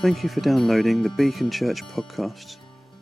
Thank you for downloading the Beacon Church podcast.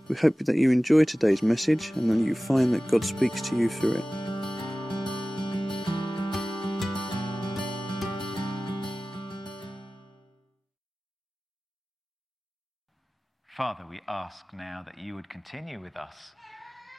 We hope that you enjoy today's message and that you find that God speaks to you through it. Father, we ask now that you would continue with us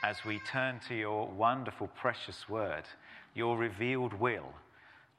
as we turn to your wonderful, precious word, your revealed will.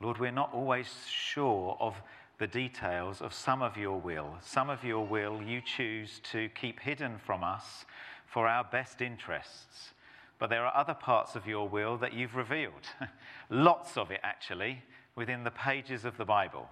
Lord, we're not always sure of the details of some of your will. Some of your will you choose to keep hidden from us for our best interests. But there are other parts of your will that you've revealed. Lots of it, actually, within the pages of the Bible.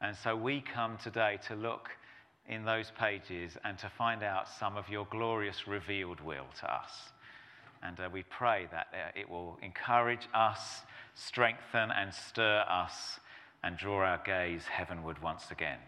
And so we come today to look in those pages and to find out some of your glorious revealed will to us. And uh, we pray that uh, it will encourage us, strengthen, and stir us and draw our gaze heavenward once again.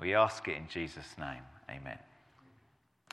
We ask it in Jesus' name. Amen.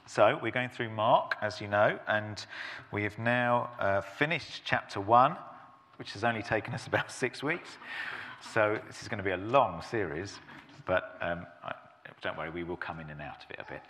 So, we're going through Mark, as you know, and we have now uh, finished chapter one, which has only taken us about six weeks. So, this is going to be a long series, but um, I, don't worry, we will come in and out of it a bit.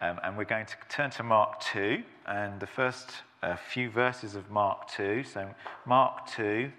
Um, and we're going to turn to Mark 2, and the first uh, few verses of Mark 2. So, Mark 2,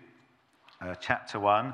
uh, chapter 1,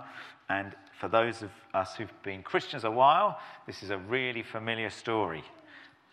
and for those of us who've been Christians a while, this is a really familiar story.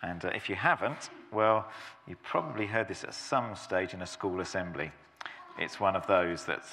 And uh, if you haven't, well, you probably heard this at some stage in a school assembly. It's one of those that's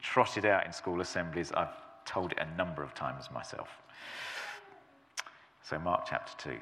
trotted out in school assemblies. I've told it a number of times myself. So, Mark chapter 2.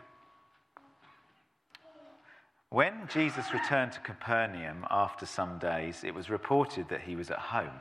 When Jesus returned to Capernaum after some days, it was reported that he was at home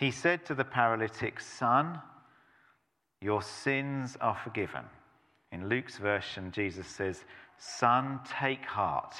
he said to the paralytic, Son, your sins are forgiven. In Luke's version, Jesus says, Son, take heart,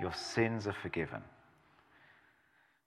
your sins are forgiven.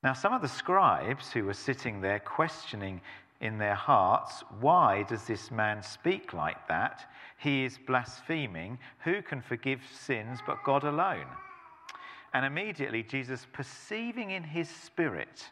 Now, some of the scribes who were sitting there questioning in their hearts, Why does this man speak like that? He is blaspheming. Who can forgive sins but God alone? And immediately, Jesus, perceiving in his spirit,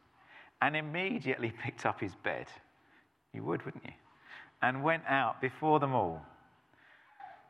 and immediately picked up his bed. You would, wouldn't you? And went out before them all,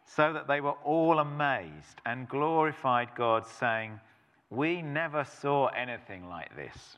so that they were all amazed and glorified God, saying, We never saw anything like this.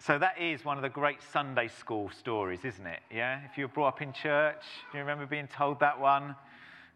So that is one of the great Sunday school stories, isn't it? Yeah? If you were brought up in church, do you remember being told that one?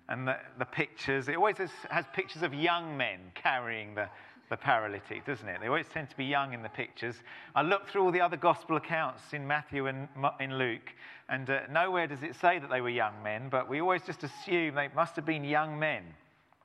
And the, the pictures, it always has, has pictures of young men carrying the, the paralytic, doesn't it? They always tend to be young in the pictures. I looked through all the other gospel accounts in Matthew and in Luke, and uh, nowhere does it say that they were young men, but we always just assume they must have been young men.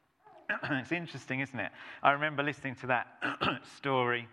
it's interesting, isn't it? I remember listening to that story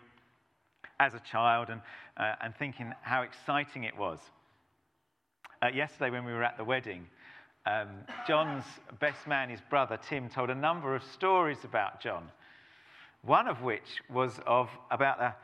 as a child and, uh, and thinking how exciting it was. Uh, yesterday, when we were at the wedding, um, John's best man, his brother Tim, told a number of stories about John. One of which was of about a,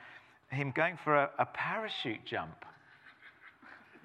him going for a, a parachute jump.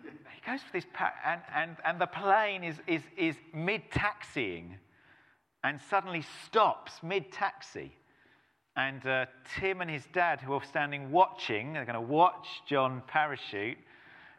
he goes for this, par- and, and, and the plane is, is, is mid taxiing and suddenly stops mid taxi. And uh, Tim and his dad, who are standing watching, they're going to watch John parachute.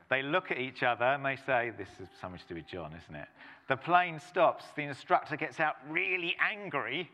They look at each other and they say, This is something to do with John, isn't it? The plane stops. The instructor gets out really angry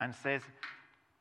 and says,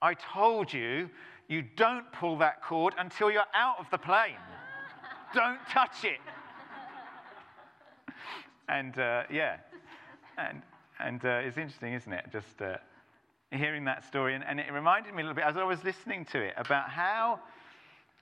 I told you, you don't pull that cord until you're out of the plane. don't touch it. and uh, yeah, and, and uh, it's interesting, isn't it? Just uh, hearing that story. And, and it reminded me a little bit as I was listening to it about how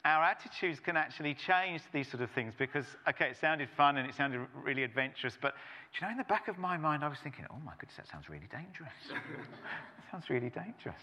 our attitudes can actually change these sort of things because, okay, it sounded fun and it sounded really adventurous, but do you know, in the back of my mind, I was thinking, oh my goodness, that sounds really dangerous. that sounds really dangerous.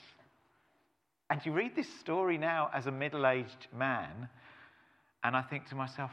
And you read this story now as a middle aged man, and I think to myself,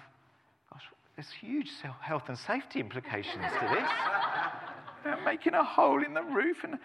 gosh, there's huge health and safety implications to this. know, making a hole in the roof, and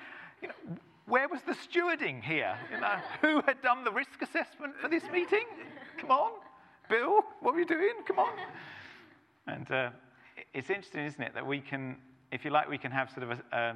you know, where was the stewarding here? You know, who had done the risk assessment for this meeting? Come on, Bill, what are you doing? Come on. And uh, it's interesting, isn't it, that we can, if you like, we can have sort of a, a,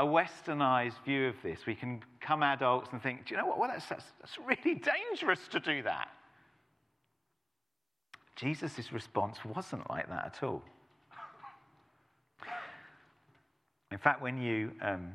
a westernized view of this. We can come adults and think, do you know what? Well, that's, that's, that's really dangerous to do that. Jesus' response wasn't like that at all. In fact, when you um,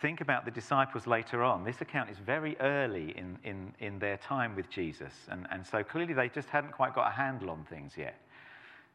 think about the disciples later on, this account is very early in, in, in their time with Jesus. And, and so clearly they just hadn't quite got a handle on things yet.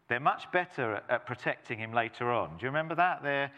They're much better at, protecting him later on. Do you remember that? They're,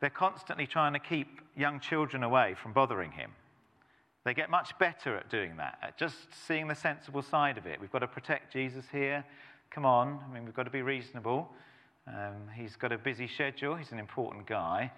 they're constantly trying to keep young children away from bothering him. They get much better at doing that, at just seeing the sensible side of it. We've got to protect Jesus here. Come on. I mean, we've got to be reasonable. Um, he's got a busy schedule. He's an important guy.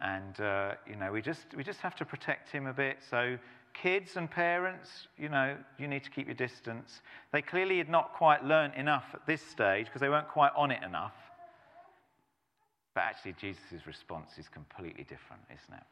And, uh, you know, we just, we just have to protect him a bit. So, kids and parents, you know, you need to keep your distance. They clearly had not quite learned enough at this stage because they weren't quite on it enough. But actually, Jesus' response is completely different, isn't it?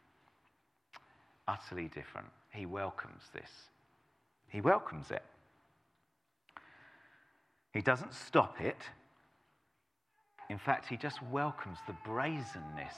Utterly different. He welcomes this, he welcomes it. He doesn't stop it. In fact, he just welcomes the brazenness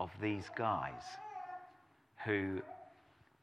of these guys who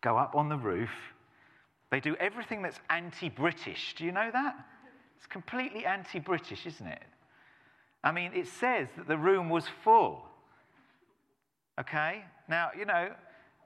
go up on the roof. They do everything that's anti British. Do you know that? It's completely anti British, isn't it? I mean, it says that the room was full. Okay? Now, you know,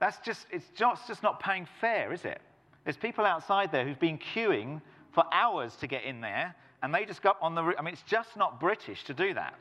that's just, it's just, just not paying fair, is it? There's people outside there who've been queuing for hours to get in there, and they just got on the roof. I mean, it's just not British to do that.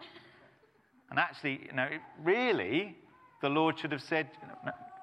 And actually, you know, really, the Lord should have said,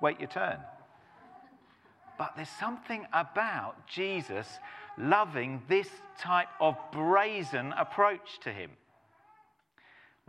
wait your turn. But there's something about Jesus loving this type of brazen approach to him.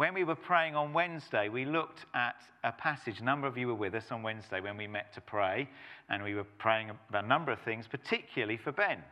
When we were praying on Wednesday, we looked at a passage. A number of you were with us on Wednesday when we met to pray, and we were praying about a number of things, particularly for Ben.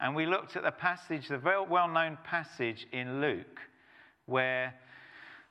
And we looked at the passage, the very well known passage in Luke, where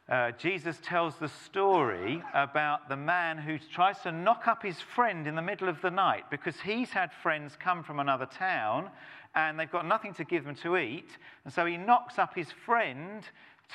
uh, Jesus tells the story about the man who tries to knock up his friend in the middle of the night because he's had friends come from another town and they've got nothing to give them to eat. And so he knocks up his friend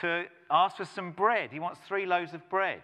to ask for some bread. He wants three loaves of bread.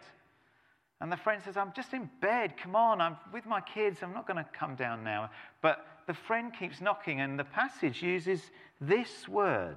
And the friend says, I'm just in bed. Come on, I'm with my kids. I'm not going to come down now. But the friend keeps knocking, and the passage uses this word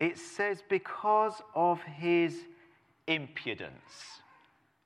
it says, because of his impudence,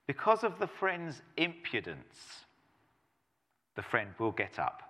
because of the friend's impudence, the friend will get up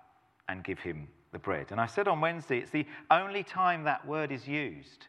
and give him the bread. And I said on Wednesday, it's the only time that word is used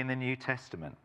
in the New Testament.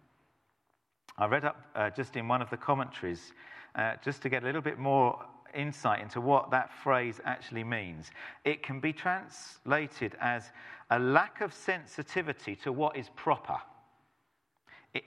I read up uh, just in one of the commentaries uh, just to get a little bit more insight into what that phrase actually means. It can be translated as a lack of sensitivity to what is proper,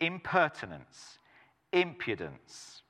impertinence, impudence.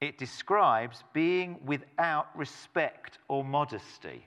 It describes being without respect or modesty.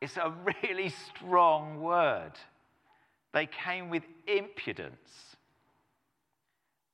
It's a really strong word. They came with impudence.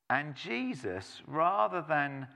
And Jesus, rather than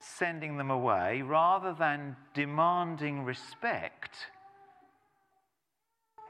sending them away, rather than demanding respect,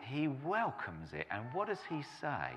he welcomes it. And what does he say?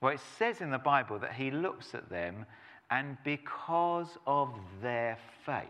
Well, it says in the Bible that he looks at them, and because of their faith,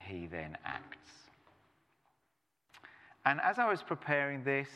he then acts. And as I was preparing this,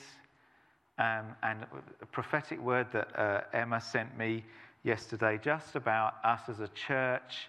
um, and a prophetic word that uh, Emma sent me yesterday, just about us as a church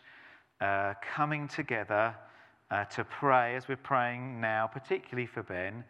uh, coming together uh, to pray as we're praying now, particularly for Ben,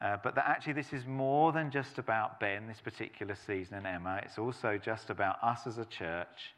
Uh, but that actually, this is more than just about Ben this particular season and Emma. It's also just about us as a church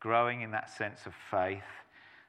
growing in that sense of faith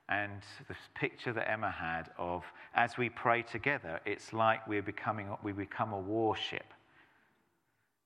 and the picture that Emma had of as we pray together, it's like we're becoming, we become a warship.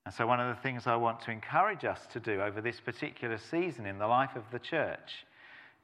And so, one of the things I want to encourage us to do over this particular season in the life of the church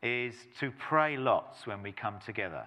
is to pray lots when we come together.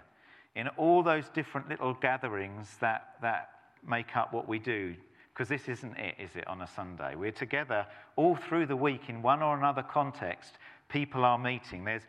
In all those different little gatherings that, that make up what we do, because this isn't it, is it, on a Sunday? We're together all through the week in one or another context. People are meeting. There's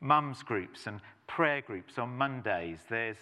mums groups and prayer groups on Mondays. There's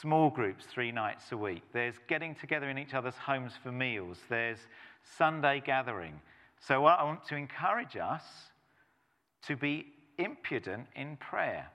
small groups three nights a week. There's getting together in each other's homes for meals. There's Sunday gathering. So I want to encourage us to be impudent in prayer.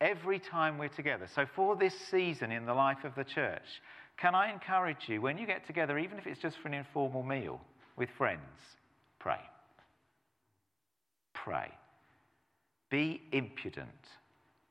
Every time we're together. So, for this season in the life of the church, can I encourage you, when you get together, even if it's just for an informal meal with friends, pray. Pray. Be impudent.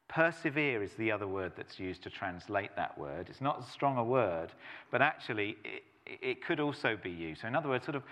Persevere is the other word that's used to translate that word. It's not as strong a word, but actually it, it could also be used. So, in other words, sort of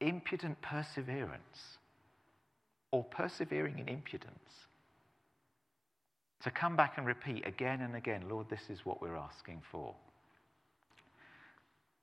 impudent perseverance or persevering in impudence. To come back and repeat again and again, Lord, this is what we're asking for.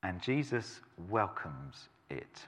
And Jesus welcomes it.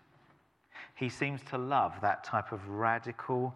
He seems to love that type of radical,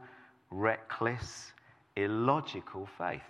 reckless, illogical faith.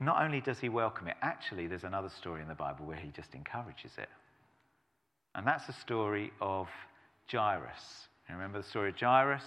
Not only does he welcome it, actually, there's another story in the Bible where he just encourages it. And that's the story of Jairus. You remember the story of Jairus?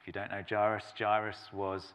If you don't know Jairus, Jairus was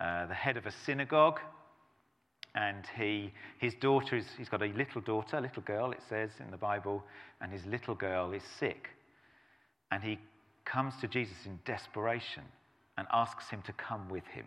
uh, the head of a synagogue. And he, his daughter is, he's got a little daughter, a little girl, it says in the Bible, and his little girl is sick. And he comes to Jesus in desperation and asks him to come with him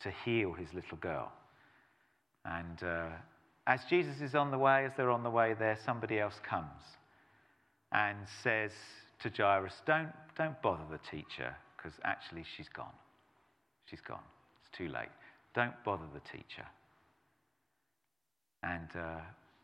to heal his little girl. And uh, as Jesus is on the way, as they're on the way there, somebody else comes and says to Jairus, Don't, don't bother the teacher, because actually she's gone. She's gone. It's too late. Don't bother the teacher. And uh,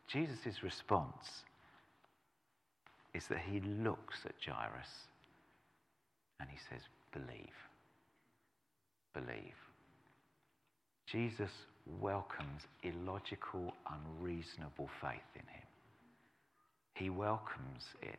Jesus' response is that he looks at Jairus and he says, Believe. Believe. Jesus welcomes illogical, unreasonable faith in him. He welcomes it.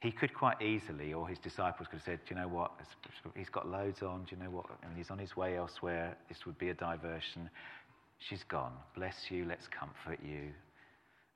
He could quite easily, or his disciples could have said, Do you know what? He's got loads on. Do you know what? I mean, he's on his way elsewhere. This would be a diversion. She's gone. Bless you. Let's comfort you.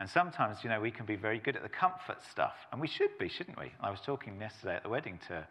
And sometimes, you know, we can be very good at the comfort stuff. And we should be, shouldn't we? I was talking yesterday at the wedding to,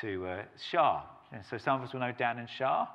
to uh, Shah. So some of us will know Dan and Shah.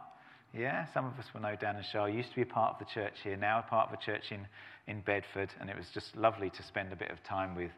Yeah, some of us will know Dan and Shah. Used to be a part of the church here, now a part of a church in, in Bedford. And it was just lovely to spend a bit of time with,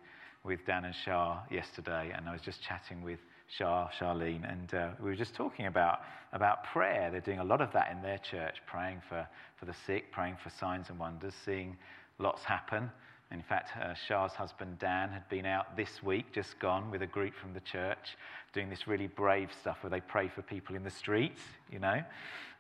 with Dan and Shah yesterday. And I was just chatting with Shah, Charlene, and uh, we were just talking about, about prayer. They're doing a lot of that in their church, praying for, for the sick, praying for signs and wonders, seeing lots happen. In fact, uh, Shah's husband Dan had been out this week, just gone, with a group from the church, doing this really brave stuff where they pray for people in the streets, you know.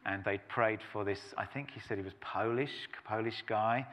And they prayed for this, I think he said he was Polish, Polish guy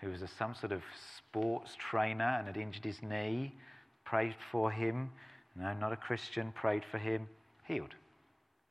who was a, some sort of sports trainer and had injured his knee. Prayed for him. No, not a Christian. Prayed for him. Healed.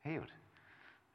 Healed.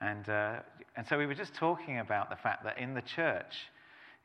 And, uh, and so we were just talking about the fact that in the church,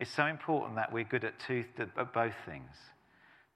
it's so important that we're good at, two, at both things.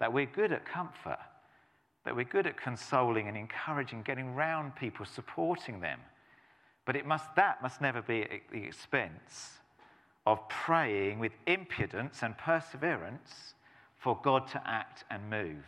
That we're good at comfort, that we're good at consoling and encouraging, getting round people, supporting them. But it must, that must never be at the expense of praying with impudence and perseverance for God to act and move,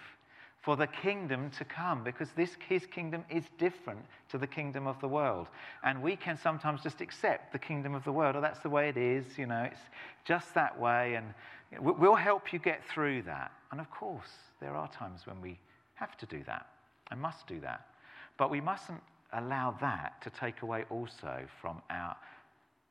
for the kingdom to come, because this, his kingdom is different to the kingdom of the world. And we can sometimes just accept the kingdom of the world, or oh, that's the way it is, you know, it's just that way, and we'll help you get through that. And of course, there are times when we have to do that and must do that. But we mustn't allow that to take away also from our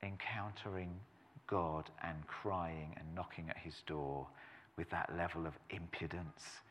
encountering God and crying and knocking at his door with that level of impudence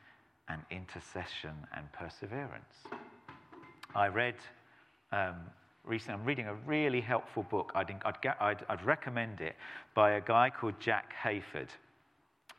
and intercession and perseverance. I read um, recently. I'm reading a really helpful book. I'd, I'd, I'd, I'd recommend it by a guy called Jack Hayford.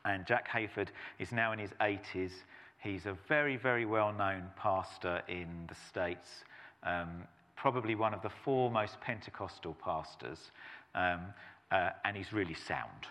And Jack Hayford is now in his 80s. He's a very, very well known pastor in the States, um, probably one of the foremost Pentecostal pastors, um, uh, and he's really sound.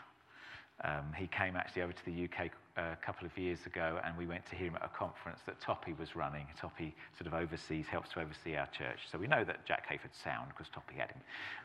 Um, he came actually over to the UK a couple of years ago, and we went to hear him at a conference that Toppy was running. Toppy sort of oversees, helps to oversee our church. So we know that Jack Hayford's sound because Toppy had him.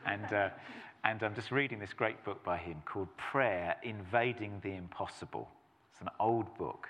And, uh, and I'm just reading this great book by him called Prayer Invading the Impossible. It's an old book,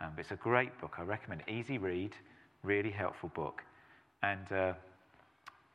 um, but it's a great book. I recommend it. Easy read, really helpful book. And uh,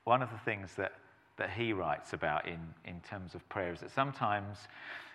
one of the things that, that he writes about in, in terms of prayer is that sometimes,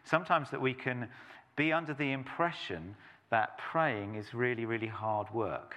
sometimes that we can be under the impression that praying is really, really hard work.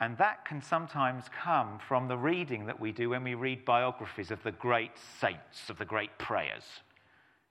And that can sometimes come from the reading that we do when we read biographies of the great saints, of the great prayers.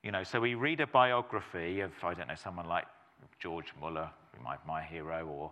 You know, so we read a biography of, I don't know, someone like George Muller, my, my hero, or,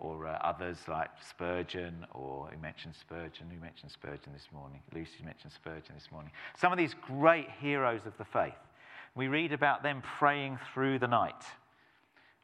or uh, others like Spurgeon, or we mentioned Spurgeon, who mentioned Spurgeon this morning? Lucy mentioned Spurgeon this morning. Some of these great heroes of the faith. We read about them praying through the night.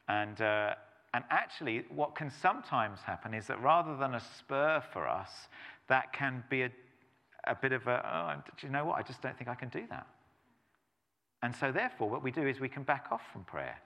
And, uh, and actually, what can sometimes happen is that rather than a spur for us, that can be a, a bit of a, oh, do you know what? I just don't think I can do that. And so, therefore, what we do is we can back off from prayer.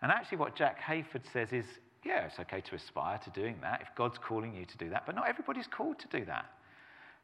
And actually, what Jack Hayford says is, yeah, it's okay to aspire to doing that if God's calling you to do that, but not everybody's called to do that.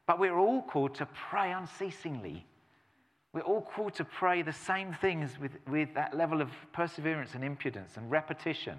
But we're all called to pray unceasingly we're all called to pray the same things with, with that level of perseverance and impudence and repetition.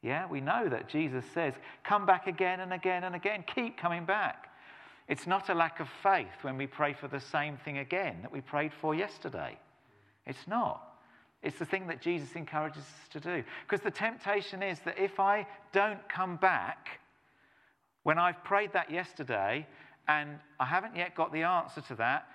Yeah, we know that Jesus says, come back again and again and again, keep coming back. It's not a lack of faith when we pray for the same thing again that we prayed for yesterday. It's not. It's the thing that Jesus encourages us to do. Because the temptation is that if I don't come back, when I've prayed that yesterday and I haven't yet got the answer to that,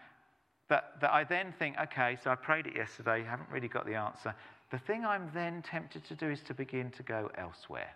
that, that I then think, okay, so I prayed it yesterday, haven't really got the answer. The thing I'm then tempted to do is to begin to go elsewhere.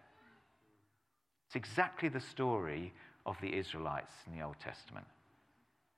It's exactly the story of the Israelites in the Old Testament.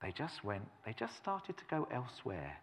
They just went, they just started to go elsewhere,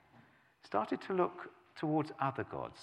started to look towards other gods.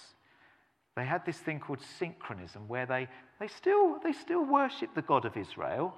They had this thing called synchronism where they, they, still, they still worship the God of Israel,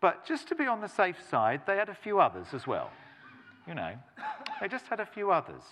but just to be on the safe side, they had a few others as well you know. They just had a few others.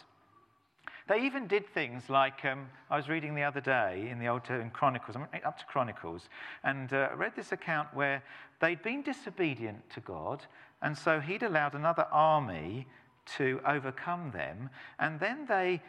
They even did things like um, I was reading the other day in the Old in Chronicles, up to Chronicles, and uh, read this account where they'd been disobedient to God, and so He'd allowed another army to overcome them, and then they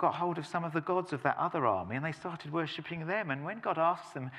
got hold of some of the gods of that other army and they started worshipping them. And when God asks them,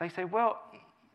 they say, Well,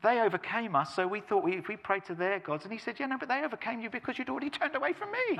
they overcame us, so we thought we, if we prayed to their gods. And he said, Yeah, no, but they overcame you because you'd already turned away from me.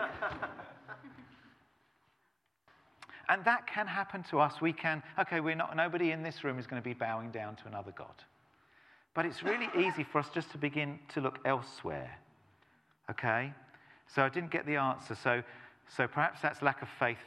and that can happen to us. We can, okay, we're not, nobody in this room is going to be bowing down to another God. But it's really easy for us just to begin to look elsewhere. Okay? So I didn't get the answer. So, so perhaps that's lack of faith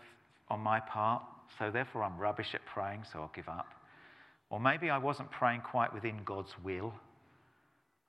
on my part. So therefore, I'm rubbish at praying, so I'll give up. Or maybe I wasn't praying quite within God's will.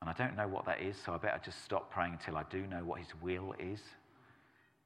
And I don't know what that is, so I better just stop praying until I do know what His will is.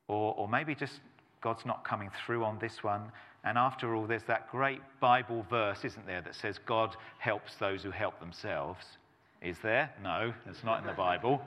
Or, or maybe just God's not coming through on this one. And after all, there's that great Bible verse, isn't there, that says God helps those who help themselves. Is there? No, it's not in the Bible.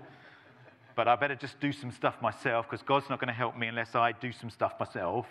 But I better just do some stuff myself because God's not going to help me unless I do some stuff myself.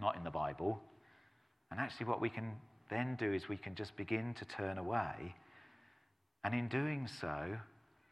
Not in the Bible. And actually, what we can then do is we can just begin to turn away and in doing so,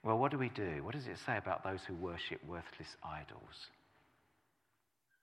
well, what do we do? What does it say about those who worship worthless idols?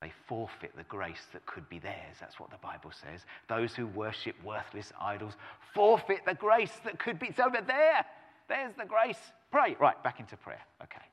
They forfeit the grace that could be theirs. That's what the Bible says. Those who worship worthless idols forfeit the grace that could be. It's over there. There's the grace. Pray. Right, back into prayer. Okay.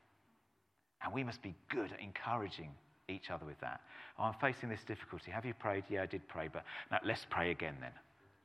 And we must be good at encouraging each other with that. Oh, I'm facing this difficulty. Have you prayed? Yeah, I did pray, but now let's pray again then.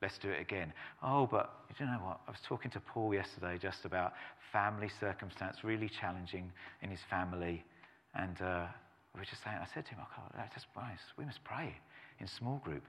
Let's do it again. Oh, but you know what? I was talking to Paul yesterday just about family circumstance, really challenging in his family. And uh, we were just saying, I said to him, oh, let's just, we must pray in small group.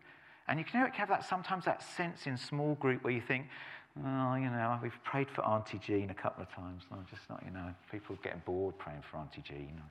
And you can have that sometimes that sense in small group where you think, Oh, you know, we've prayed for Auntie Jean a couple of times. I'm just not, you know, people getting bored praying for Auntie Jean.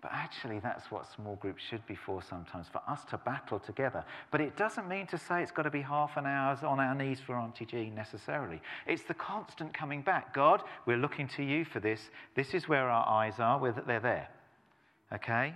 But actually, that's what small groups should be for sometimes, for us to battle together. But it doesn't mean to say it's got to be half an hour on our knees for Auntie Jean necessarily. It's the constant coming back. God, we're looking to you for this. This is where our eyes are, they're there. Okay?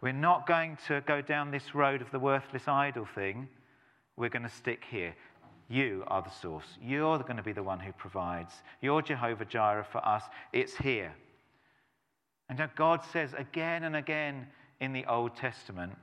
We're not going to go down this road of the worthless idol thing. We're going to stick here. You are the source. You're going to be the one who provides. You're Jehovah Jireh for us. It's here. And God says again and again in the Old Testament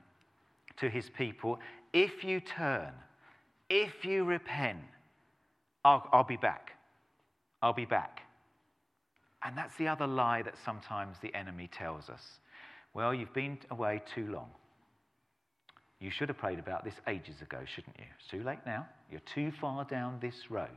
to his people if you turn, if you repent, I'll, I'll be back. I'll be back. And that's the other lie that sometimes the enemy tells us. Well, you've been away too long. You should have prayed about this ages ago, shouldn't you? It's too late now. You're too far down this road.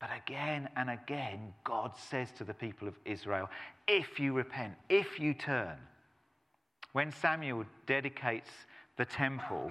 But again and again, God says to the people of Israel, if you repent, if you turn. When Samuel dedicates the temple,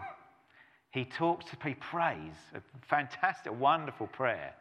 he talks, he prays, a fantastic, wonderful prayer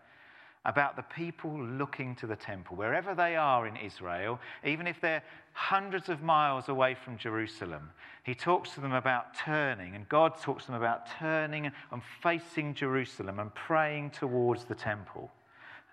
about the people looking to the temple, wherever they are in Israel, even if they're hundreds of miles away from Jerusalem. He talks to them about turning, and God talks to them about turning and facing Jerusalem and praying towards the temple.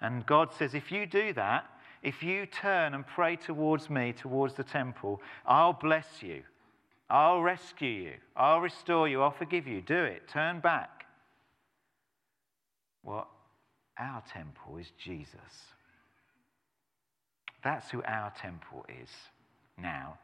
And God says, if you do that, if you turn and pray towards me, towards the temple, I'll bless you. I'll rescue you. I'll restore you. I'll forgive you. Do it. Turn back. Well, our temple is Jesus. That's who our temple is now.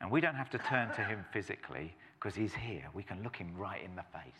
And we don't have to turn to him physically because he's here. We can look him right in the face.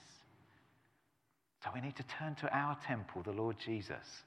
So we need to turn to our temple, the Lord Jesus.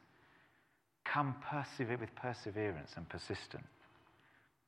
Come persevere with perseverance and persistence.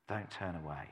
Don't turn away.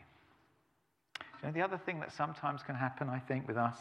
You know, the other thing that sometimes can happen, I think, with us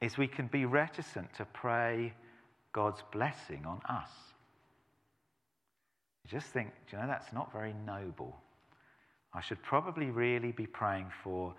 is we can be reticent to pray God's blessing on us. You just think, you know, that's not very noble. I should probably really be praying for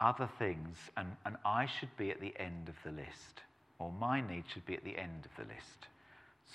other things, and, and I should be at the end of the list, or my need should be at the end of the list.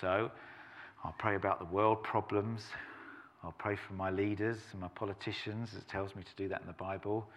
So I'll pray about the world problems. I'll pray for my leaders and my politicians. It tells me to do that in the Bible.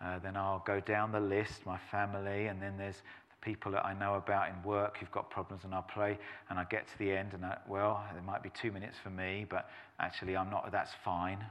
Uh, then I'll go down the list, my family, and then there's the people that I know about in work who've got problems, and I'll pray, and I get to the end, and I, well, there might be two minutes for me, but actually I'm not. That's fine,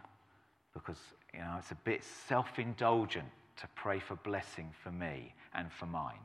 because you know it's a bit self-indulgent to pray for blessing for me and for mine,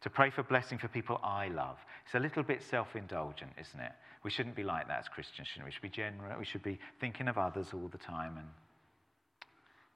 to pray for blessing for people I love. It's a little bit self-indulgent, isn't it? We shouldn't be like that as Christians, shouldn't we? We should be generous. We should be thinking of others all the time. And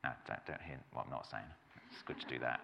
no, don't, don't hear what I'm not saying. It's good to do that.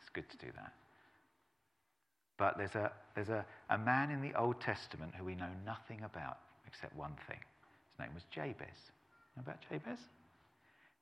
It's good to do that. But there's a, there's a, a man in the Old Testament who we know nothing about except one thing. His name was Jabez. You Know about Jabez?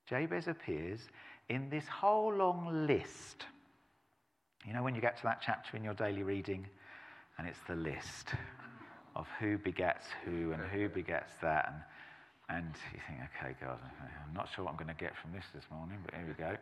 Jabez appears in this whole long list. You know, when you get to that chapter in your daily reading, and it's the list of who begets who and who begets that. And, and you think, okay, God, I'm not sure what I'm going to get from this this morning, but here we go.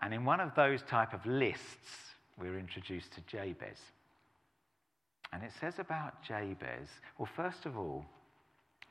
And in one of those type of lists, we're introduced to Jabez. And it says about Jabez, well, first of all,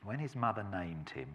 when his mother named him,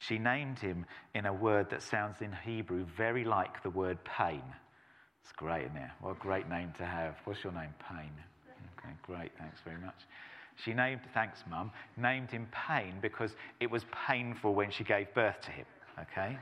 she named him in a word that sounds in Hebrew very like the word pain. It's great, isn't it? What a great name to have. What's your name? Pain. Okay, great, thanks very much. She named, thanks, Mum, named him Pain because it was painful when she gave birth to him, okay?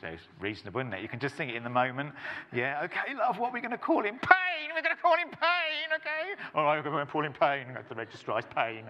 So it's reasonable, isn't it? You can just think it in the moment. Yeah, okay, love, what are we going to call him? Pain! We're going to call him Pain, okay? All right, we're going to call him Pain. The registrar's Pain.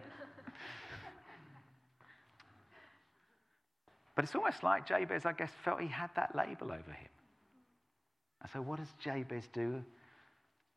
But it's almost like Jabez, I guess, felt he had that label over him. And so what does Jabez do?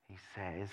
He says,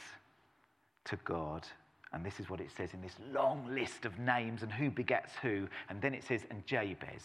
to God. And this is what it says in this long list of names and who begets who. And then it says, and Jabez.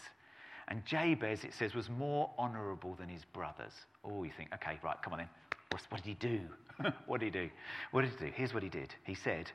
And Jabez, it says, was more honorable than his brothers. Oh, you think, okay, right, come on then. What's, what did he do? what did he do? What did he do? Here's what he did. He said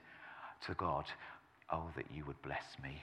to God, Oh, that you would bless me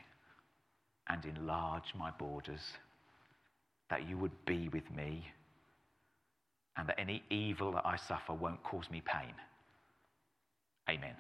and enlarge my borders, that you would be with me, and that any evil that I suffer won't cause me pain. Amen.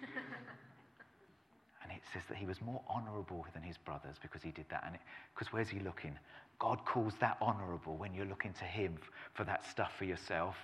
and it says that he was more honorable than his brothers because he did that. And because where's he looking? God calls that honorable when you're looking to him for that stuff for yourself.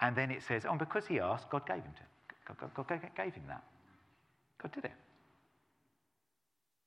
And then it says, oh, because he asked, God gave him to. God, God, God gave him that. God did it.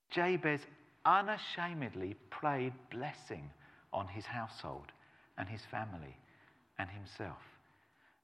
Jabez unashamedly prayed blessing on his household and his family and himself.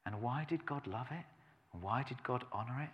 And why did God love it? Why did God honor it?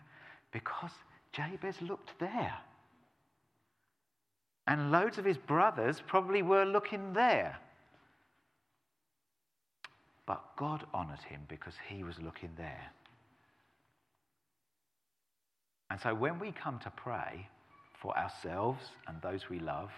Because Jabez looked there. And loads of his brothers probably were looking there. But God honored him because he was looking there. And so when we come to pray for ourselves and those we love,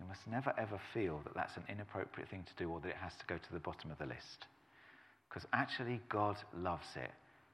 we must never ever feel that that's an inappropriate thing to do or that it has to go to the bottom of the list. Because actually, God loves it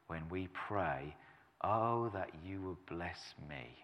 when we pray, Oh, that you will bless me.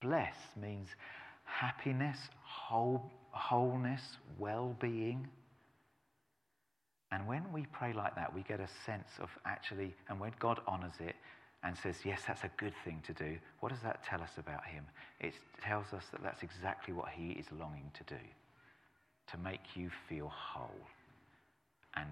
Bless means happiness, whole, wholeness, well being. And when we pray like that, we get a sense of actually, and when God honors it and says, Yes, that's a good thing to do, what does that tell us about Him? It tells us that that's exactly what He is longing to do to make you feel whole and,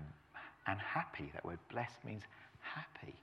and happy. That word blessed means happy.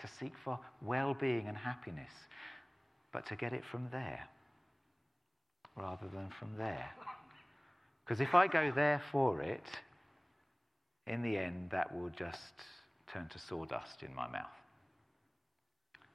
To seek for well being and happiness, but to get it from there rather than from there. Because if I go there for it, in the end, that will just turn to sawdust in my mouth.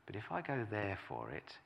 But if I go there for it,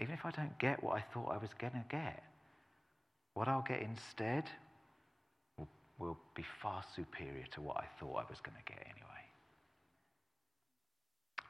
even if I don't get what I thought I was going to get, what I'll get instead will, be far superior to what I thought I was going to get anyway.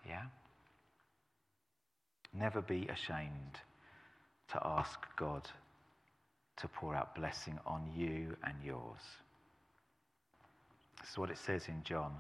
Yeah? Never be ashamed to ask God to pour out blessing on you and yours. This is what it says in John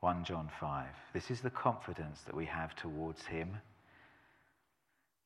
1 John 5. This is the confidence that we have towards him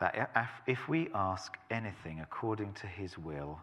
that if we ask anything according to his will,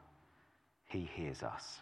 he hears us.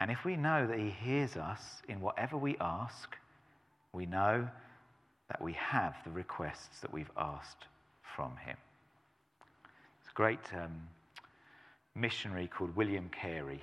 And if we know that he hears us in whatever we ask, we know that we have the requests that we've asked from him. It's a great um, missionary called William Carey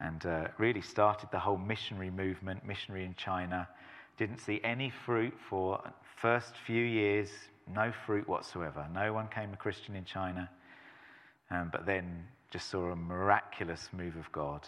and uh, really started the whole missionary movement, missionary in China. Didn't see any fruit for first few years, no fruit whatsoever. No one came a Christian in China, um, but then just saw a miraculous move of God.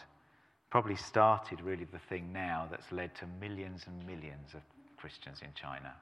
Probably started really the thing now that's led to millions and millions of Christians in China.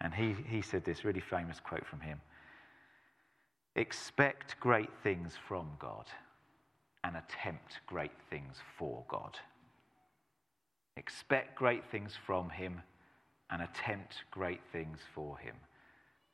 And he, he said this really famous quote from him Expect great things from God and attempt great things for God. Expect great things from Him and attempt great things for Him.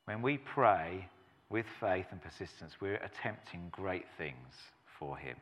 When we pray with faith and persistence, we're attempting great things for Him,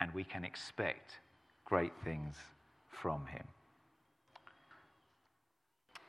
and we can expect great things from Him.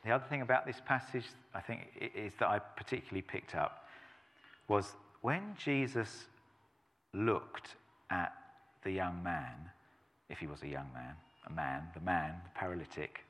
The other thing about this passage, I think, is that I particularly picked up was when Jesus looked at the young man, if he was a young man, a man, the man, the paralytic.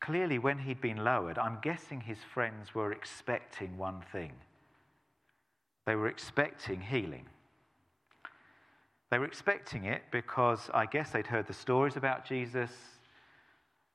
Clearly, when he'd been lowered, I'm guessing his friends were expecting one thing they were expecting healing. They were expecting it because I guess they'd heard the stories about Jesus.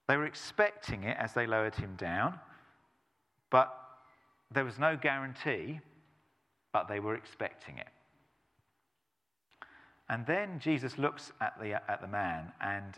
They were expecting it as they lowered him down, but there was no guarantee, but they were expecting it. And then Jesus looks at the, at the man and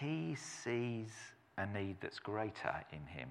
he sees a need that's greater in him,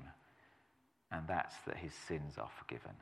and that's that his sins are forgiven.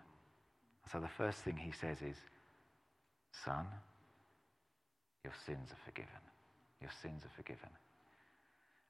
So the first thing he says is, Son, your sins are forgiven. Your sins are forgiven.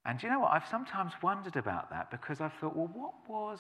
And you know what? I've sometimes wondered about that because I've thought, well, what was,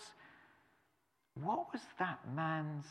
what was that man's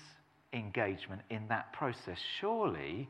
engagement in that process? Surely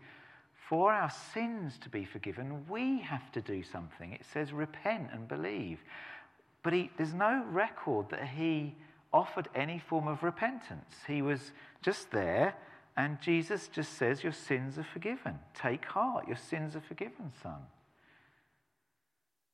for our sins to be forgiven, we have to do something. It says repent and believe. But he, there's no record that he offered any form of repentance. He was just there, and Jesus just says, Your sins are forgiven. Take heart, your sins are forgiven, son.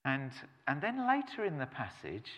And, and then later in the passage,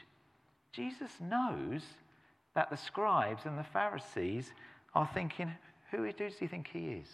Jesus knows that the scribes and the Pharisees are thinking, who does he think he is?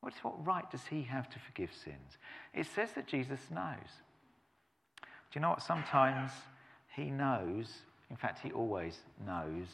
What, what right does he have to forgive sins? It says that Jesus knows. Do you know what? Sometimes he knows, in fact, he always knows,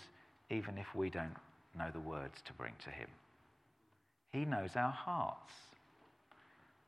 even if we don't know the words to bring to him. He knows our hearts.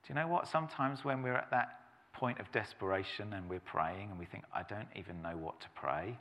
Do you know what? Sometimes when we're at that point of desperation and we're praying and we think, I don't even know what to pray,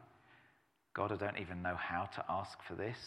God, I don't even know how to ask for this.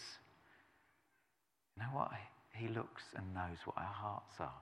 You know what? He looks and knows what our hearts are,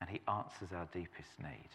and He answers our deepest need.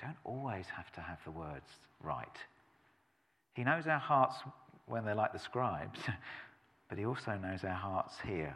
You don't always have to have the words right. He knows our hearts when they're like the scribes, but He also knows our hearts here.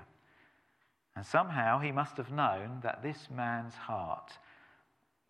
And somehow He must have known that this man's heart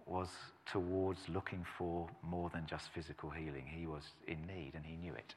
was towards looking for more than just physical healing. He was in need and he knew it.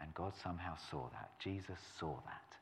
And God somehow saw that. Jesus saw that.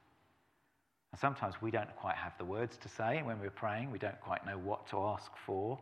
And sometimes we don't quite have the words to say when we're praying, we don't quite know what to ask for.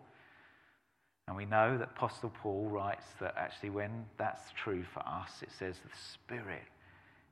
And we know that Apostle Paul writes that actually, when that's true for us, it says the Spirit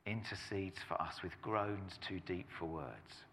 intercedes for us with groans too deep for words.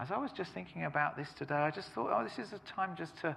As I was just thinking about this today, I just thought, oh, this is a time just to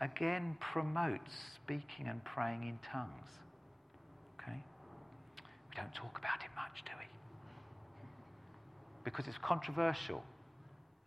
again promote speaking and praying in tongues. Okay? We don't talk about it much, do we? because it's controversial.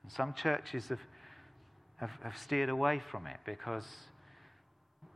And some churches have, have, have steered away from it because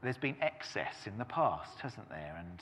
there's been excess in the past, hasn't there? And,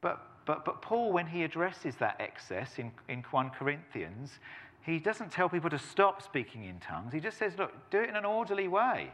but, but, but Paul, when he addresses that excess in, in 1 Corinthians, he doesn't tell people to stop speaking in tongues. He just says, look, do it in an orderly way.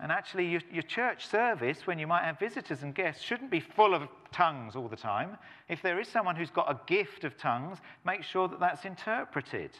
And actually, your, your, church service, when you might have visitors and guests, shouldn't be full of tongues all the time. If there is someone who's got a gift of tongues, make sure that that's interpreted.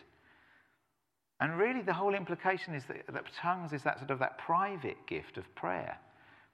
And really, the whole implication is that, that tongues is that sort of that private gift of prayer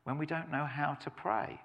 when we don't know how to pray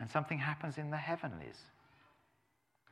and something happens in the heavenlies.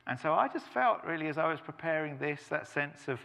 And so I just felt really as I was preparing this, that sense of,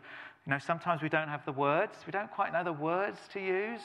you know, sometimes we don't have the words, we don't quite know the words to use.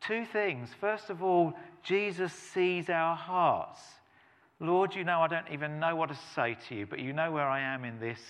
Two things. First of all, Jesus sees our hearts. Lord, you know I don't even know what to say to you, but you know where I am in this.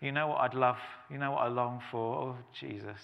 You know what I'd love. You know what I long for. Oh, Jesus.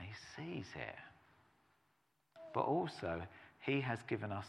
He sees it. But also, He has given us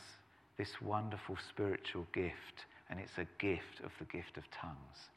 this wonderful spiritual gift, and it's a gift of the gift of tongues.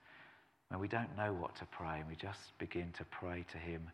When we don't know what to pray, and we just begin to pray to Him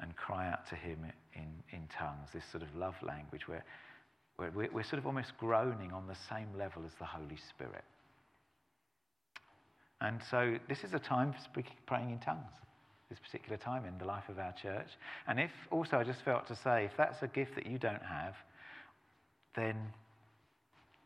and cry out to Him in, in tongues, this sort of love language where, where we're, we're sort of almost groaning on the same level as the Holy Spirit. And so this is a time for speaking, praying in tongues, this particular time in the life of our church. And if also, I just felt to say, if that's a gift that you don't have, then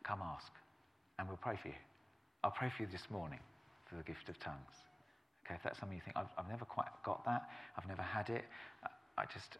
come ask and we'll pray for you. I'll pray for you this morning for the gift of tongues. Okay, if that's something you think, I've, I've never quite got that, I've never had it, I just,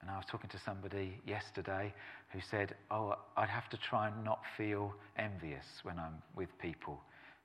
and I was talking to somebody yesterday who said, Oh, I'd have to try and not feel envious when I'm with people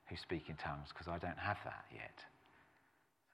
who speak in tongues because I don't have that yet.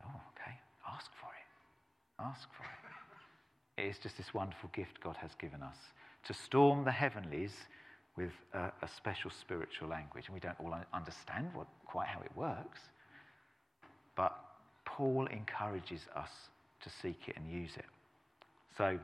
Oh, okay, ask for it. Ask for it. It is just this wonderful gift God has given us to storm the heavenlies with a, a special spiritual language. And we don't all understand what, quite how it works, but Paul encourages us to seek it and use it. So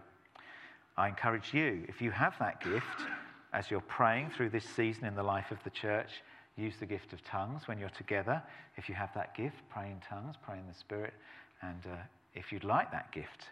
I encourage you, if you have that gift, as you're praying through this season in the life of the church, use the gift of tongues when you're together. If you have that gift, pray in tongues, pray in the Spirit. And uh, if you'd like that gift,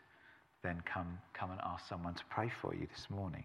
then come, come and ask someone to pray for you this morning.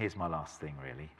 Here's my last thing, really,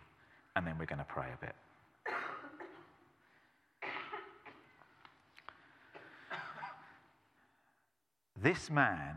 and then we're going to pray a bit. This man,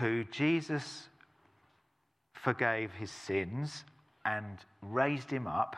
who Jesus forgave his sins and raised him up,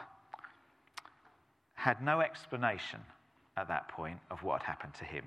had no explanation at that point of what had happened to him,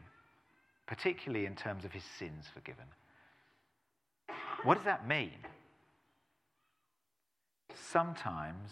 particularly in terms of his sins forgiven. What does that mean? Sometimes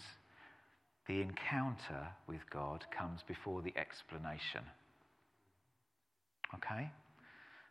the encounter with God comes before the explanation. Okay?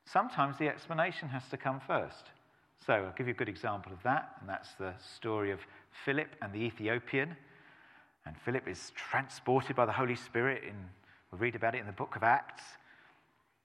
Sometimes the explanation has to come first. So I'll give you a good example of that, and that's the story of Philip and the Ethiopian. And Philip is transported by the Holy Spirit we read about it in the book of Acts,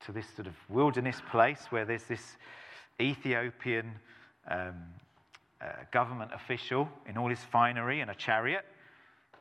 to this sort of wilderness place where there's this Ethiopian um, uh, government official in all his finery and a chariot.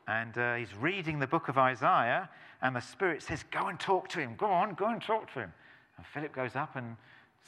And uh, he's reading the book of Isaiah, and the Spirit says, Go and talk to him. Go on, go and talk to him. And Philip goes up and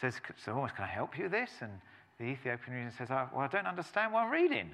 says, So, can I help you with this? And the Ethiopian reader says, oh, Well, I don't understand what I'm reading.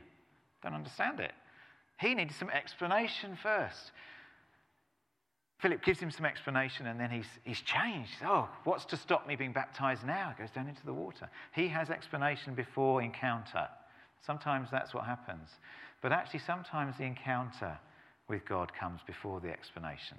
Don't understand it. He needs some explanation first. Philip gives him some explanation and then he's, he's changed. Oh, what's to stop me being baptized now? He goes down into the water. He has explanation before encounter. Sometimes that's what happens. But actually, sometimes the encounter with God comes before the explanation.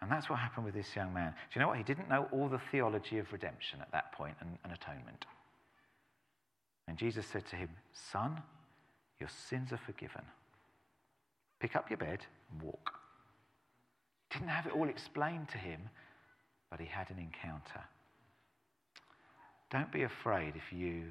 And that's what happened with this young man. Do you know what? He didn't know all the theology of redemption at that point and, and atonement. And Jesus said to him, Son, your sins are forgiven. Pick up your bed and walk. Didn't have it all explained to him, but he had an encounter. Don't be afraid if you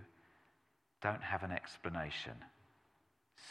don't have an explanation.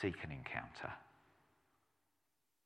Seek an encounter.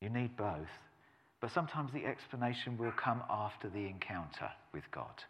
You need both, but sometimes the explanation will come after the encounter with God.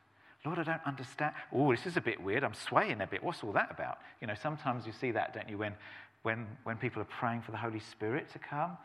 Lord, I don't understand. Oh, this is a bit weird. I'm swaying a bit. What's all that about? You know, sometimes you see that, don't you, when, when, when people are praying for the Holy Spirit to come,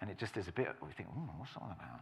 and it just is a bit, we think, oh, what's all about?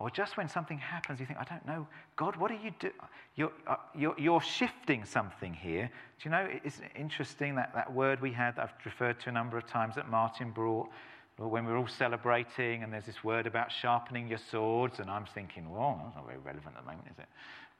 Or just when something happens, you think, I don't know, God, what are you doing? You're, uh, you're, you're, shifting something here. Do you know, it's interesting that, that word we had, I've referred to a number of times that Martin brought when we were all celebrating, and there's this word about sharpening your swords, and I'm thinking, well, that's not very relevant at the moment, is it?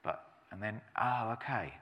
But, and then, oh, okay.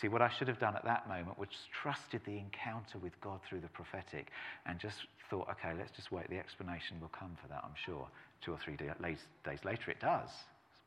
See, what I should have done at that moment was trusted the encounter with God through the prophetic and just thought, okay, let's just wait. The explanation will come for that, I'm sure. Two or three days later, it does.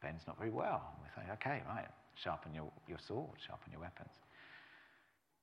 Ben's not very well. We say, okay, right, sharpen your, your sword, sharpen your weapons.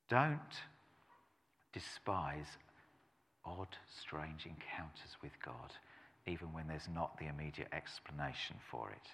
Don't despise odd, strange encounters with God, even when there's not the immediate explanation for it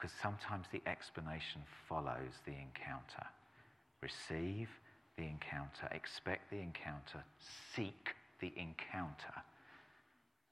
because sometimes the explanation follows the encounter. Receive the encounter, expect the encounter, seek the encounter.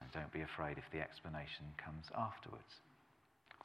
And don't be afraid if the explanation comes afterwards.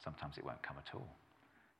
Sometimes it won't come at all.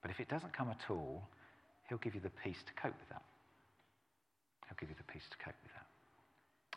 But if it doesn't come at all, He'll give you the peace to cope with that. He'll give you the peace to cope with that.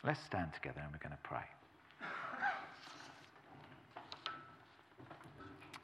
Let's stand together and we're going to pray.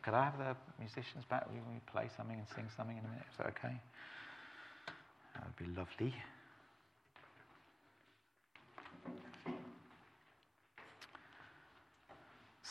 Could I have the musicians back? Will we play something and sing something in a minute? Is that okay? That would be lovely.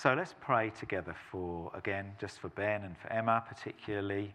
So let's pray together for, again, just for Ben and for Emma particularly.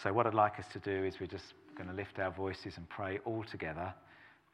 So, what I'd like us to do is we're just going to lift our voices and pray all together.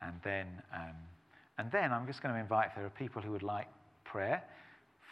And then, um, and then I'm just going to invite if there are people who would like prayer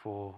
for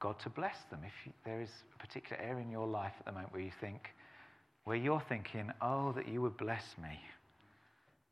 God to bless them. If there is a particular area in your life at the moment where you think, where you're thinking, oh, that you would bless me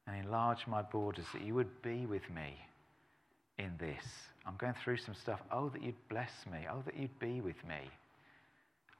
and enlarge my borders, that you would be with me in this. I'm going through some stuff. Oh, that you'd bless me. Oh, that you'd be with me.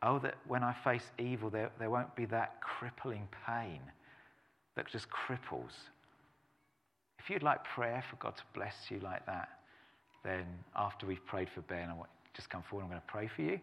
Oh, that when I face evil, there, there won't be that crippling pain that just cripples. If you'd like prayer for God to bless you like that, then after we've prayed for Ben, I want just come forward. I'm going to pray for you.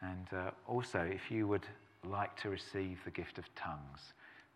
And uh, also, if you would like to receive the gift of tongues,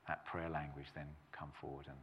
that prayer language, then come forward and,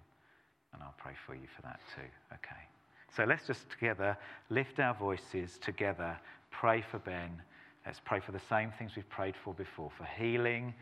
and I'll pray for you for that too. Okay. So let's just together lift our voices together, pray for Ben. Let's pray for the same things we've prayed for before for healing,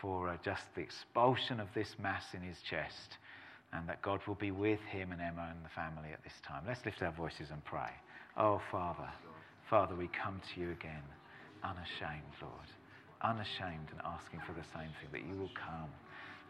for uh, just the expulsion of this mass in his chest, and that God will be with him and Emma and the family at this time. Let's lift our voices and pray. Oh, Father. Father, we come to you again, unashamed, Lord, unashamed and asking for the same thing, that you will come,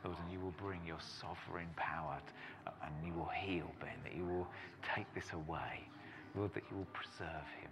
Lord, and you will bring your sovereign power uh, and you will heal Ben, that you will take this away, Lord, that you will preserve him,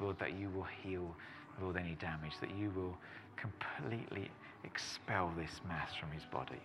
Lord, that you will heal, Lord, any damage, that you will completely expel this mass from his body.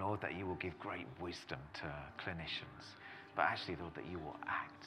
Lord, that you will give great wisdom to clinicians, but actually, Lord, that you will act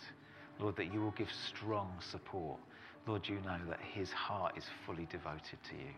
Lord, that you will give strong support. Lord, you know that his heart is fully devoted to you.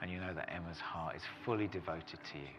And you know that Emma's heart is fully devoted to you.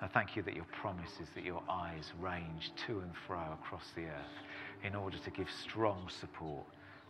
I thank you that your promise is that your eyes range to and fro across the earth in order to give strong support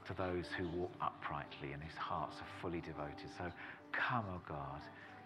to those who walk uprightly and whose hearts are fully devoted. So come, O oh God,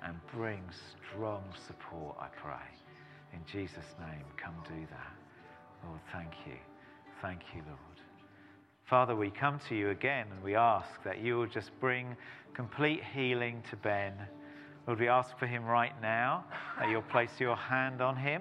and bring strong support, I pray. In Jesus' name, come do that. Lord, thank you. Thank you, Lord. Father, we come to you again and we ask that you will just bring complete healing to Ben. Lord, we ask for him right now, that you'll place your hand on him.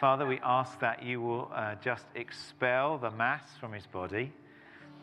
Father, we ask that you will uh, just expel the mass from his body,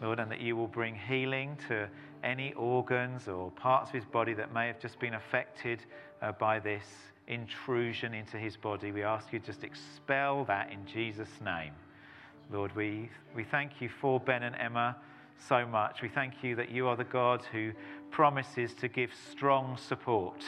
Lord, and that you will bring healing to any organs or parts of his body that may have just been affected uh, by this intrusion into his body. We ask you just expel that in Jesus' name. Lord, we, we thank you for Ben and Emma so much. We thank you that you are the God who promises to give strong support.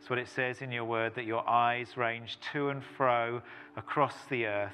It's what it says in your word that your eyes range to and fro across the earth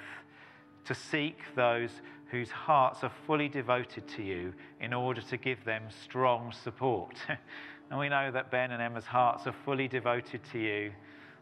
to seek those whose hearts are fully devoted to you in order to give them strong support. and we know that Ben and Emma's hearts are fully devoted to you.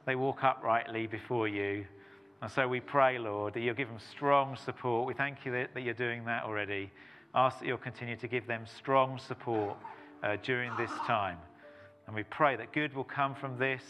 They walk uprightly before you. And so we pray, Lord, that you'll give them strong support. We thank you that, that you're doing that already. Ask that you'll continue to give them strong support uh, during this time. And we pray that good will come from this.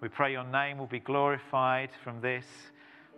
We pray your name will be glorified from this,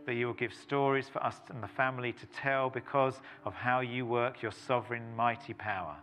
that you will give stories for us and the family to tell because of how you work your sovereign, mighty power.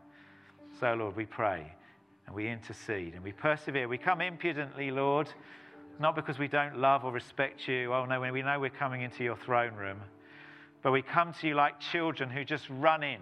So, Lord, we pray and we intercede and we persevere. We come impudently, Lord not because we don't love or respect you. Oh, no, we know we're coming into your throne room. But we come to you like children who just run in,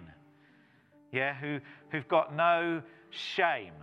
yeah, who, who've got no shame.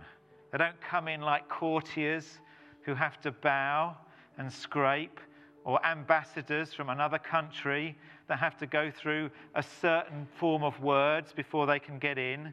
They don't come in like courtiers who have to bow and scrape, or ambassadors from another country that have to go through a certain form of words before they can get in.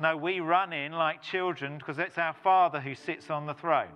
No, we run in like children because it's our Father who sits on the throne.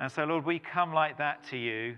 And so, Lord, we come like that to you.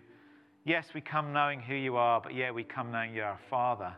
Yes, we come knowing who you are, but yeah, we come knowing you're our Father.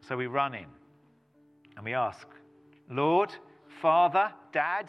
So we run in and we ask, Lord, Father, Dad,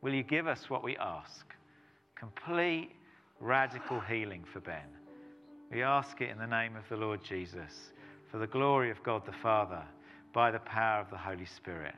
will you give us what we ask? Complete, radical healing for Ben. We ask it in the name of the Lord Jesus, for the glory of God the Father, by the power of the Holy Spirit.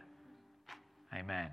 Amen.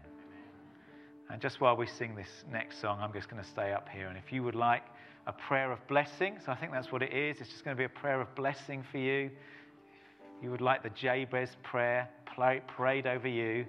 And just while we sing this next song, I'm just going to stay up here. And if you would like a prayer of blessing, so I think that's what it is, it's just going to be a prayer of blessing for you. If you would like the Jabez prayer prayed over you,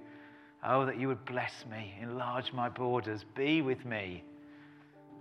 oh, that you would bless me, enlarge my borders, be with me.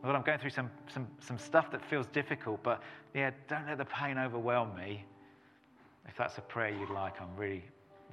Lord, I'm going through some, some, some stuff that feels difficult, but yeah, don't let the pain overwhelm me. If that's a prayer you'd like, I'm really,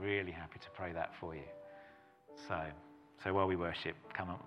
really happy to pray that for you. So. So while we worship, come and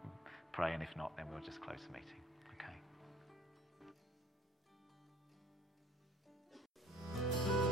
pray, and if not, then we'll just close the meeting.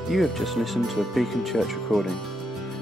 Okay. You have just listened to a Beacon Church recording.